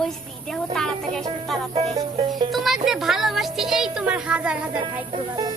হইছি। দেহ তাড়াতাড়ি আসবে তাড়াতাড়ি আসবে তোমাকে ভালোবাসছি এই তোমার হাজার হাজার ভাগ্য ভালো।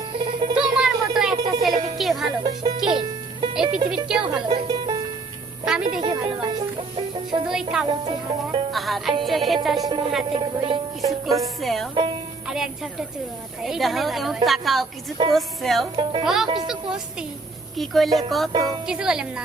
তোমার মতো একটা ছেলেকে কে ভালোবাসে? কে? এই পৃথিবীর কেউ ভালোবাসে আমি দেখে ভালোবাসি। শুধু ওই কালো চেহারা আর চোখে চশমা হাতে ঘড়ি। কিছু করছে আর এক ঝাপটা চুল মাথায়। এই তাকাও কিছু করছে ও কিছু করছি। কি কইলে কত কিছু বললাম না।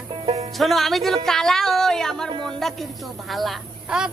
শোনো আমি দিল কালা ওই আমার মনটা কিন্তু ভালা।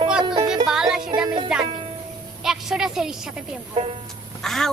কত যে বালা সেটা আমি জানি। একশোটা ছেলের সাথে প্রেম হয়।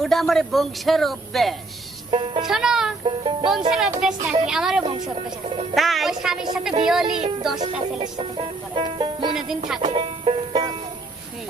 ওটা আমার বংশের অভ্যাস। শোনো বংশের অভ্যেস নাকি আমারও বংশ অভ্যেস আছে। তাই? ওই স্বামীর সাথে বিয়ে হলি দশটা ছেলের সাথে প্রেম করা। মনে দিন থাকে।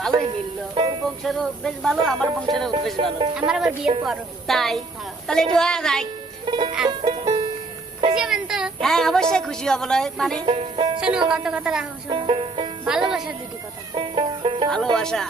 ভালোই মিললো। বংশের অভ্যাস ভালো আমার বংশের অভ্যাস ভালো। আমার আবার বিয়ের পরও। তাই? তাহলে একটু হয়ে যায় আচ্ছা। খুশি হবেন তো? হ্যাঁ অবশ্যই খুশি হব লয়, মানে শোনো কত কথা রাখো শোনো। ভালোবাসার দুটি কথা। ভালোবাসা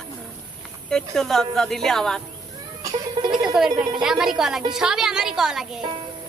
এই তো লজ্জা দিলে আমার তুমি তো কবের করে আমারই কল লাগে সবই আমারই কল লাগে।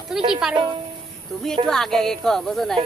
তুমি কি পারো? তুমি একটু আগে আগে ক বুঝো নাই।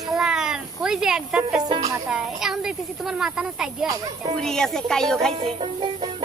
শালার কই যে এক জাতটা চুল মাথায়? এখন দেখতেছি তোমার মাথা না সাইড দিয়ে পুরি আছে কাইও খাইছে।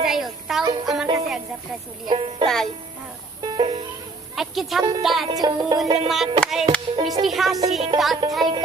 যাই হোক তাও আমার কাছে এক চুলি আছে তাই। একে ঝাপটা চুল মাথায় মিষ্টি হাসি কথায়।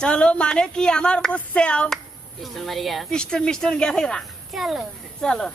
চলো মানে কি আমার বুঝছে আও? পিস্টন মারি গেছে পিস্টন মিস্টন গেছে চলো। চলো।